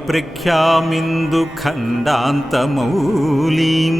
ॐ हेमपृख्यामिन्दुखण्डान्तमौलीं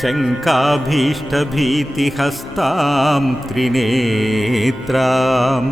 शङ्काभीष्टभीतिहस्तां त्रिनेत्रां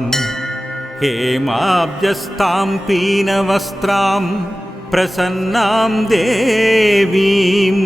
हेमाब्जस्तां पीनवस्त्रां प्रसन्नां देवीं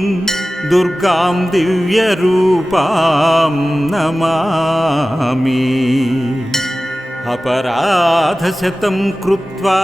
दुर्गां दिव्यरूपां नमामि। अपराधशतं कृत्वा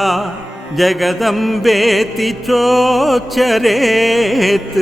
जगदम्बेति चोच्चरेत्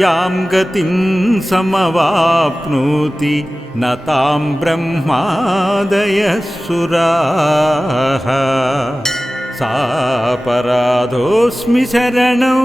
यां गतिं समवाप्नोति न तां ब्रह्मादयः सुराः सापराधोऽस्मि शरणौ।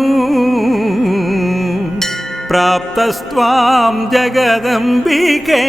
प्राप्तस्त्वां जगदम्बिके।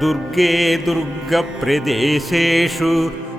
दुर्गे दुर्गप्रदेशेषु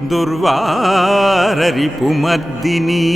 दुर्वाररिपुमर्दिनी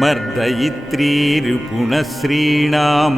मर्दयित्री रिपुणश्रीणां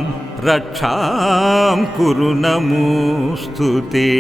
रक्षां कुरु नमोऽस्तु ते।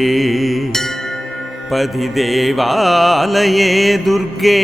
पदि देवालये दुर्गे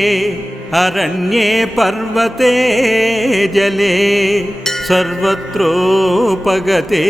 अरण्ये पर्वते जले सर्वत्रोपगते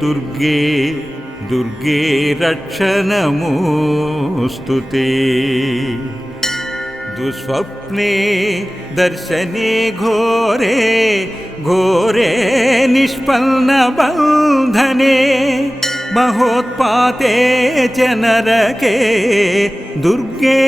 दुर्गे दुर्गे रक्षनमोऽस्तु ते। दुःस्वप्ने दर्शने घोरे घोरे निष्पन्नबन्धने महोत्पाते च नरके दुर्गे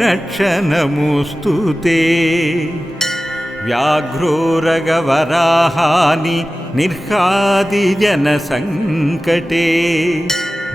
रक्षनमोऽस्तु ते। व्याघ्रोरगवराहानि निर्हादिजनसङ्कटे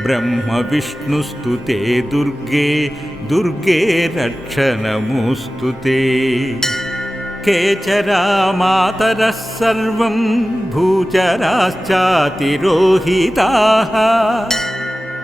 ब्रह्मविष्णुस्तु ते दुर्गे दुर्गे रक्षनमोऽस्तु ते। केचरा मातरः सर्वं भूचराश्चातिरोहिताः।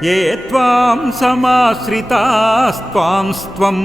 ये त्वां समाश्रितास्त्वां स्त्वं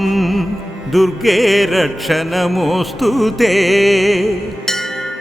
दुर्गे रक्षनमोऽस्तु ते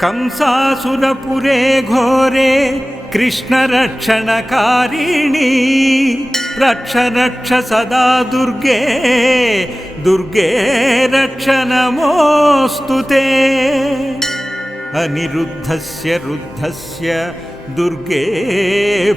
कंसासुरपुरे घोरे कृष्णरक्षणकारिणी रक्ष रक्ष सदा दुर्गे दुर्गे रक्षनमोऽस्तु ते। अनिरुद्धस्य रुद्धस्य दुर्गे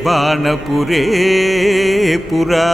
बाणपुरे पुरा।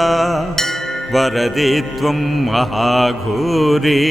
वरदे त्वं महाघोरे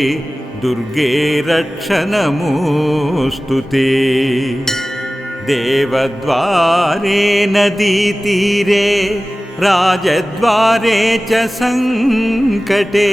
दुर्गे रक्षनमोऽस्तु ते। देवद्वारे नदीतीरे राजद्वारे च सङ्कटे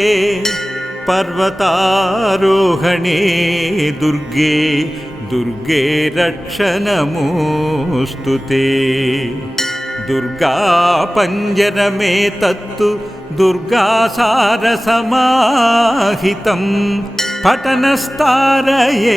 पर्वतारोहणे दुर्गे दुर्गे रक्षनमोऽस्तु ते। दुर्गापञ्जरमेतत्तु दुर्गासारसमाहितं पठनस्तारये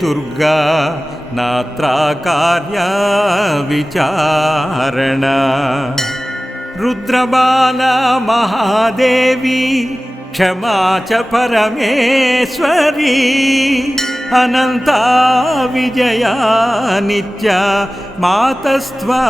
दुर्गा नात्राकार्या विचारणा रुद्रबाला महादेवी क्षमा च परमेश्वरी। अनन्ता विजया नित्या मातस्त्वमपराजिता।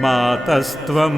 मातस्त्वमपराजिता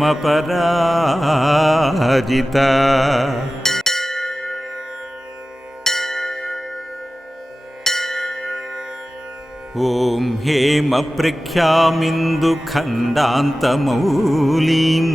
ॐ हेमपृख्यामिन्दुखण्डान्तमौलीं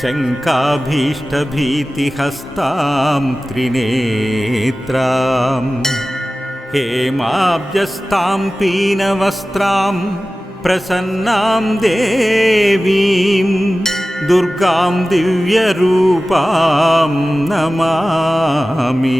शङ्काभीष्टभीतिहस्तां त्रिनेत्रां हेमाब्जस्तां पीनवस्त्रां प्रसन्नां देवीं दुर्गां दिव्यरूपां नमामि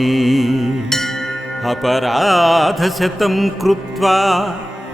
अपराधशतं कृत्वा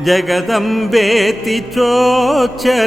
जगदम्बेति चोच्चरेत्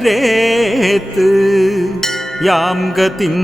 यां गतिं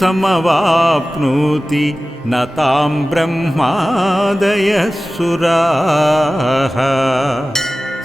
समवाप्नोति न तां ब्रह्मादयः सुराः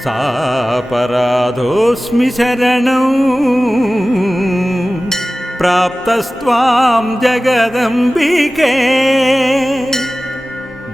सापराधोऽस्मि शरणौ। प्राप्तस्त्वां जगदम्बिके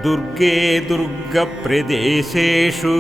दुर्गे दुर्गप्रदेशेषु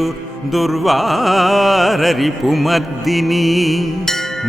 दुर्वाररिपुमर्दिनी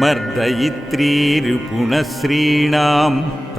मर्दयित्रीरिपुणश्रीणां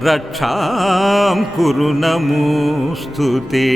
रक्षां कुरु नमोऽस्तु ते।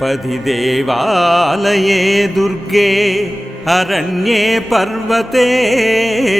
पदि देवालये दुर्गे अरण्ये पर्वते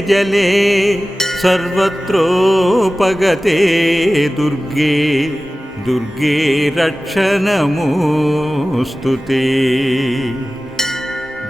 जले सर्वत्रोपगते दुर्गे दुर्गे रक्षनमोऽस्तु ते।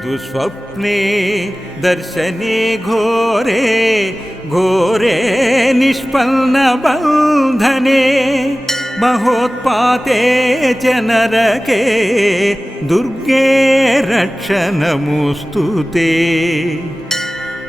दुःस्वप्ने दर्शने घोरे घोरे निष्पन्नबन्धने महोत्पाते च नरके दुर्गे रक्षनमोऽस्तु ते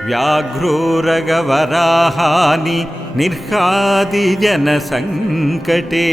व्याघ्रोरगवराहानि निर्हादिजनसङ्कटे।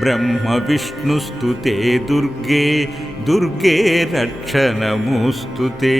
ब्रह्मविष्णुस्तु ते दुर्गे दुर्गे रक्षनमोऽस्तु ते।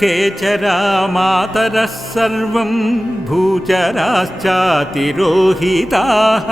केचरा मातरः सर्वं भूचराश्चातिरोहिताः।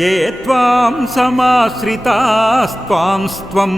ये त्वां समाश्रितास्त्वां स्त्वं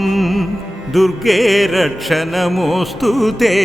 दुर्गे रक्षनमोऽस्तु ते।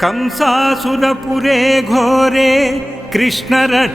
कंसासुरपुरे घोरे कृष्णरक्षणकारिणी।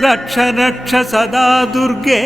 रक्ष रक्ष सदा दुर्गे।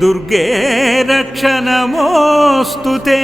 दुर्गे रक्षनमोऽस्तु ते।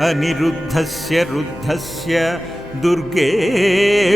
अनिरुद्धस्य रुद्धस्य दुर्गे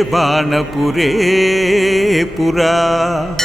बाणपुरे पुरा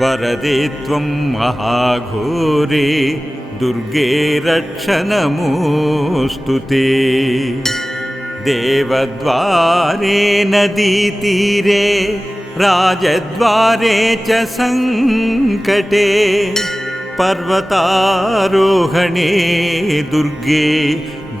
वरदे त्वं महाघोरे दुर्गे रक्षनमोऽस्तु ते। देवद्वारे नदीतीरे राजद्वारे च सङ्कटे पर्वतारोहणे दुर्गे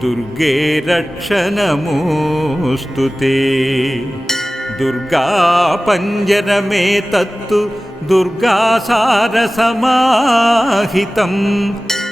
दुर्गे रक्षनमोऽस्तु ते। दुर्गापञ्जरमेतत्तु दुर्गासारसमाहितं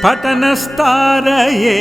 पठनस्तारये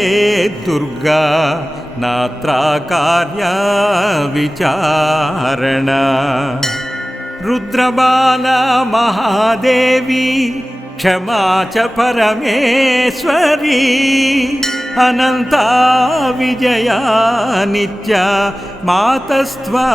दुर्गा नात्राकार्या विचारणा। रुद्रबाला महादेवी क्षमा च परमेश्वरी अनन्ता विजया नित्या मातस्त्वमपराजिता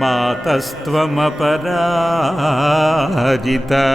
मातस्त्वमपराजिता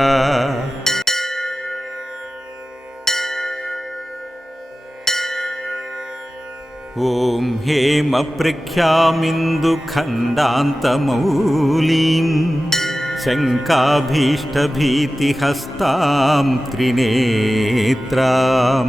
ॐ हेमपृख्यामिन्दुखण्डान्तमौलीं शङ्काभीष्टभीतिहस्तां त्रिनेत्रां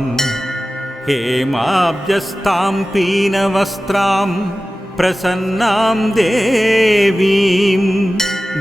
हेमाब्जस्तां पीनवस्त्रां प्रसन्नां देवीं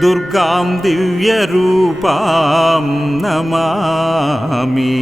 दुर्गां दिव्यरूपां नमामि।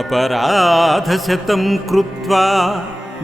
अपराधशतं कृत्वा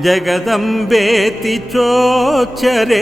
जगदम्बेति चोच्चरेत्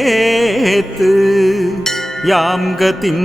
यां गतिं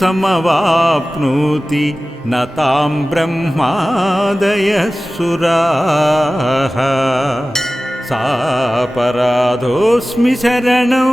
समवाप्नोति न तां ब्रह्मादयः सुराः सापराधोऽस्मि शरणौ।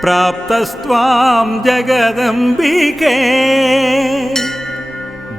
प्राप्तस्त्वां जगदम्बिके।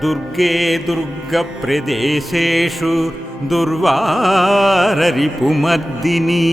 दुर्गे दुर्गप्रदेशेषु दुर्वाररिपुमर्दिनी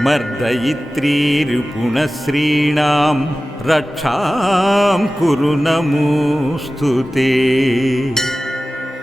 मर्दयित्रीरिपुणश्रीणां रक्षां कुरु नमोऽस्तु ते।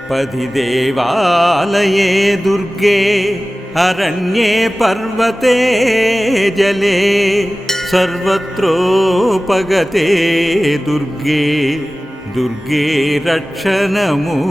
पदि देवालये दुर्गे अरण्ये पर्वते जले सर्वत्रोपगते दुर्गे दुर्गे रक्षनमोऽस्तु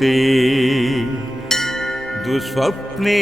ते। दुःस्वप्ने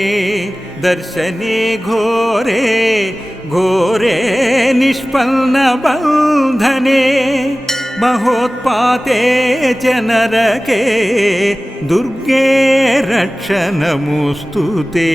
दर्शने घोरे घोरे निष्पन्नबन्धने महोत्पाते च नरके दुर्गे रक्षनमोऽस्तु ते।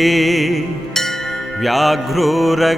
व्याघ्रोरगवराहानि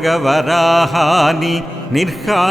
निर्हादिजनसङ्कटे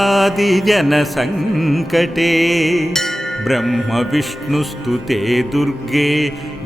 ब्रह्मविष्णुस्तु ते दुर्गे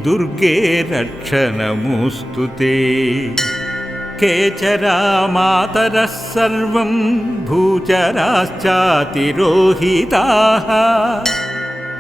दुर्गे रक्षनमोऽस्तु ते केचरा मातरः सर्वं भूचराश्चातिरोहिताः।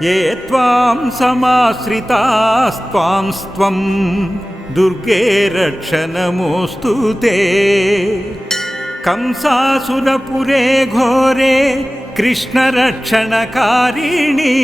ये त्वां समाश्रितास्त्वां स्त्वं दुर्गे रक्ष नमोऽस्तु ते। कंसासुरपुरे घोरे कृष्णरक्षणकारिणी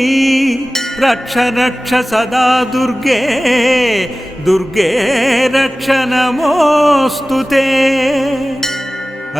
रक्ष रक्ष सदा दुर्गे दुर्गे रक्ष नमोऽस्तु ते।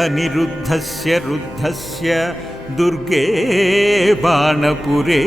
अनिरुद्धस्य रुद्धस्य दुर्गे बाणपुरे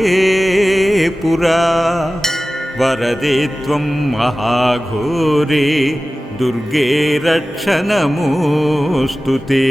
पुरा। वरदे त्वं महाघोरे दुर्गे रक्ष नमोऽस्तु ते।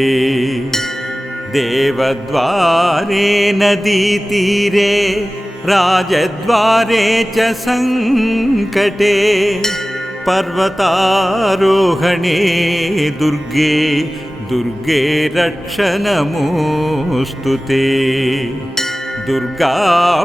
देवद्वारे नदीतीरे राजद्वारे च सङ्कटे पर्वतारोहणे दुर्गे दुर्गे रक्ष नमोऽस्तु ते। दुर्गा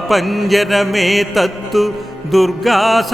पञ्जरमेतत्तु दुर्गासारसमाहितं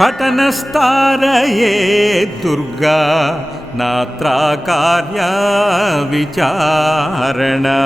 पठनस्तारये दुर्गा नात्राकार्या विचारणा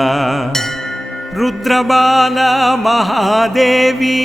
रुद्रबाला महादेवी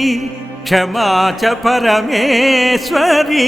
क्षमा च परमेश्वरी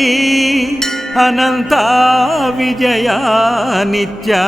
अनन्ता विजया नित्या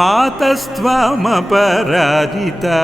मातस्त्वमपराजिता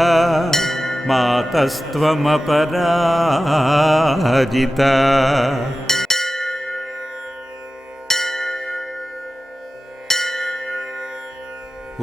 मातस्त्वमपराजिता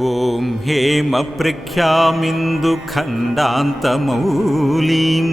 ॐ हेमपृख्यामिन्दुखण्डान्तमौलीं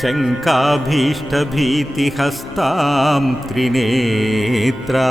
शङ्काभीष्टभीतिहस्तां त्रिनेत्रां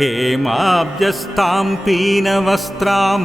हेमाब्जस्तां पीनवस्त्रां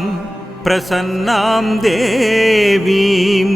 प्रसन्नां देवीं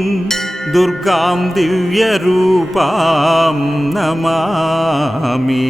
दुर्गां दिव्यरूपां नमामि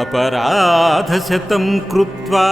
अपराधशतं कृत्वा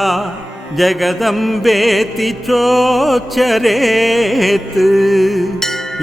जगदम्बेति चोच्चरेत्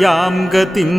यां गतिं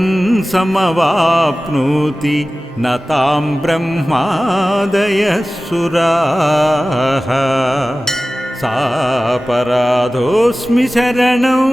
समवाप्नोति न तां ब्रह्मादयः सुराः सापराधोऽस्मि शरणौ।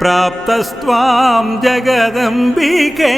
प्राप्तस्त्वां जगदम्बिके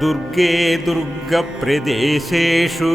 दुर्गे दुर्गप्रदेशेषु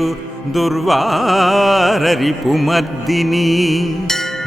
दुर्वाररिपुमर्दिनी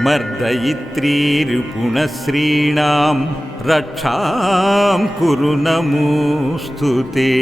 मर्दयित्री रिपुणश्रीणां रक्षां कुरु नमोऽस्तु ते।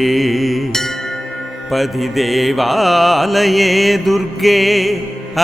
पथिदेवालये दुर्गे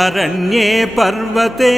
अरण्ये पर्वते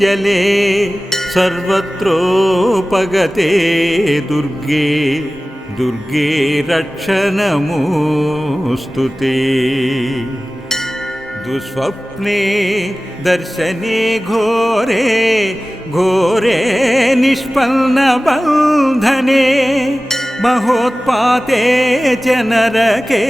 जले सर्वत्रोपगते दुर्गे दुर्गे रक्ष नमोऽस्तु ते। दुःस्वप्ने दर्शने घोरे घोरे निष्पन्नबन्धने महोत्पाते च नरके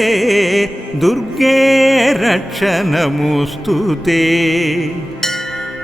दुर्गे रक्ष नमोऽस्तु ते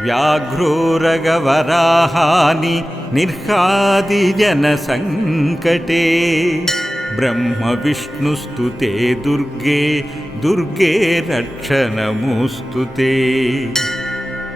व्याघ्रो रगवराहानि निर्हादिजनसङ्कटे। ब्रह्मविष्णुस्तु ते दुर्गे दुर्गे रक्ष नमोऽस्तु ते।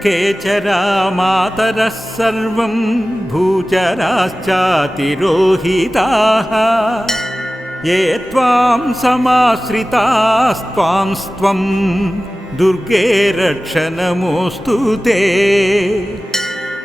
केचरा मातरः सर्वं भूचराश्चातिरोहिताः। ये त्वां समाश्रितास्त्वां स्त्वं दुर्गे रक्ष नमोऽस्तु ते।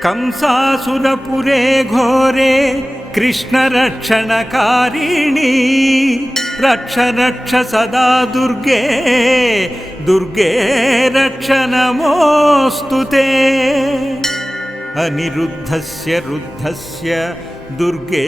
कंसासुरपुरे घोरे कृष्णरक्षणकारिणी। रक्ष रक्ष सदा दुर्गे दुर्गे रक्ष नमोऽस्तु ते। अनिरुद्धस्य रुद्धस्य दुर्गे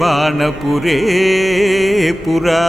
बाणपुरे पुरा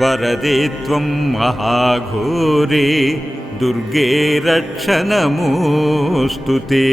वरदे त्वं महाघोरे दुर्गे रक्ष नमोऽस्तु ते।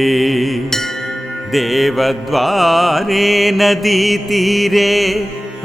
देवद्वारे नदीतीरे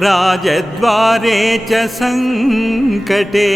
राजद्वारे च सङ्कटे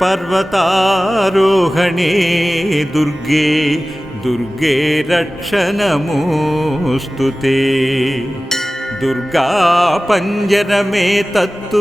पर्वतारोहणे दुर्गे दुर्गे रक्ष नमोऽस्तु ते। दुर्गा पञ्जरमेतत्तु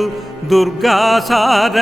दुर्गासारसमाहितं।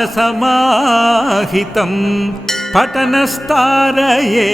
पठनस्तारये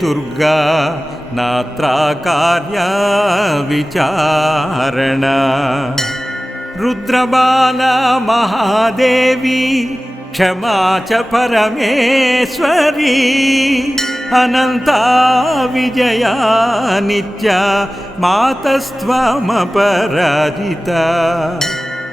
दुर्गा नात्राकार्या विचारणा रुद्रबाला महादेवी क्षमा च परमेश्वरी अनन्ता विजया नित्या मातस्त्वमपराजिता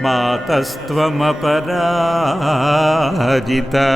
मातस्त्वमपराजिता।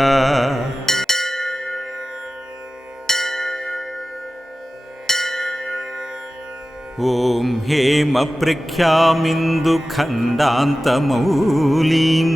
ॐ हेमपृख्यामिन्दुखण्डान्तमौलीं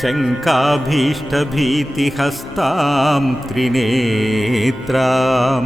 शङ्काभीष्टभीतिहस्तां त्रिनेत्रां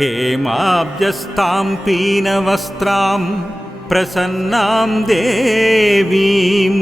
हेमाब्जस्तां पीनवस्त्रां प्रसन्नां देवीं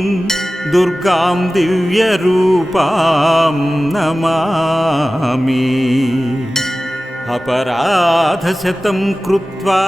दुर्गां दिव्यरूपां नमामि। अपराधशतं कृत्वा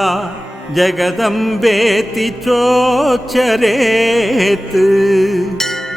जगदम्बेति चोच्चरेत्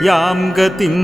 यां गतिं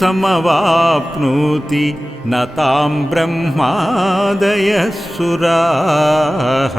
समवाप्नोति न तां ब्रह्मादयः सुराः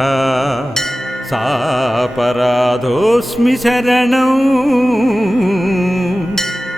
सापराधोऽस्मि शरणौ।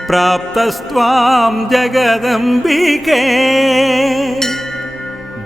प्राप्तस्त्वां जगदम्बिके।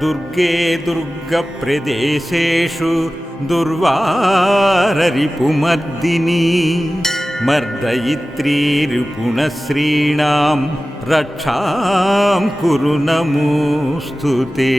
दुर्गे दुर्गप्रदेशेषु दुर्वाररिपुमर्दिनी मर्दयित्री रिपुणश्रीणां रक्षां कुरु नमोऽस्तु ते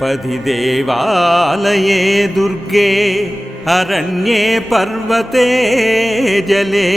पथिदेवालये दुर्गे अरण्ये पर्वते जले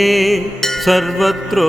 सर्वत्रोपगते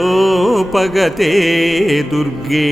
दुर्गे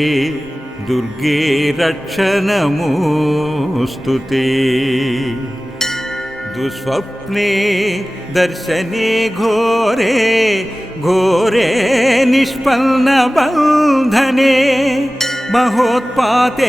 दुर्गे रक्षनमोऽस्तु ते। दुःस्वप्ने दर्शने घोरे घोरे निष्पन्नबन्धने महोत्पाते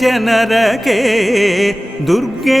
च नरके दुर्गे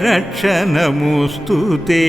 रक्षनमोऽस्तु ते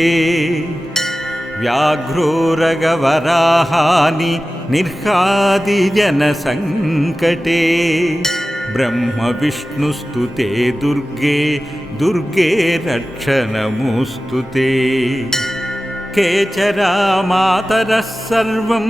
व्याघ्रोरगवराहानि निर्हादिजनसङ्कटे ब्रह्मविष्णुस्तु ते दुर्गे दुर्गे केचरा मातरः सर्वं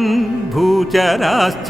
भूचराश्चातिरोहिताः।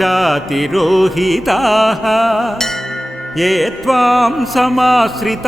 ये त्वां समाश्रितास्त्वां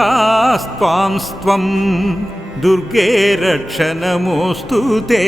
स्त्वं दुर्गे रक्षनमोऽस्तु ते।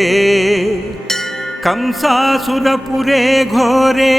कंसासुरपुरे घोरे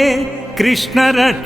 कृष्णरक्षणकारिणी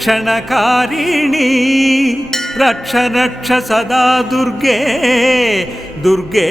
रक्ष रक्ष सदा दुर्गे दुर्गे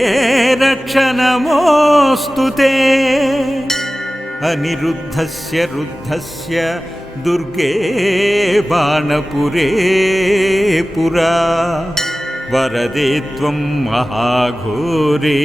रक्षनमोऽस्तु ते। अनिरुद्धस्य रुद्धस्य दुर्गे बाणपुरे पुरा। वरदे त्वं महाघोरे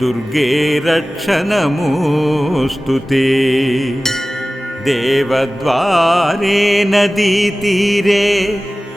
दुर्गे रक्षनमोऽस्तु ते। देवद्वारे नदीतीरे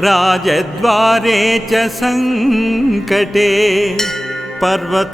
राजद्वारे च सङ्कटे पर्वतारोहणे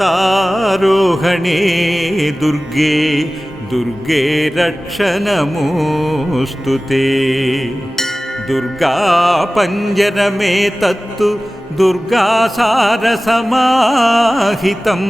दुर्गे दुर्गे रक्षनमोऽस्तु ते। दुर्गापञ्जरमेतत्तु दुर्गासारसमाहितं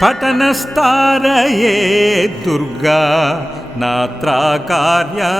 पठनस्तारये दुर्गा नात्राकार्या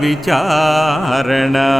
विचारणा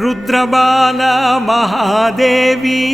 रुद्रबाला महादेवी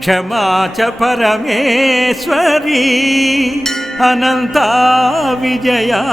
क्षमा च परमेश्वरी अनन्ता विजया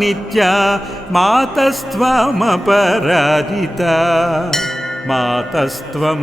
नित्या मातस्त्वमपराजिता मातस्त्वमपराजिता।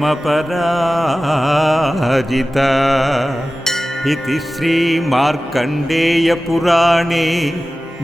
इति श्रीमार्कण्डेयपुराणे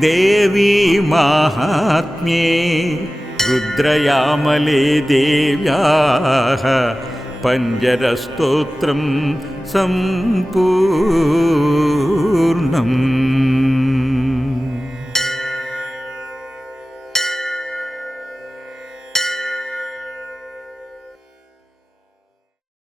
देवी माहात्म्ये रुद्रयामले देव्याः। पञ्जरस्तोत्रं सम्पूर्णम्